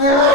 Yeah.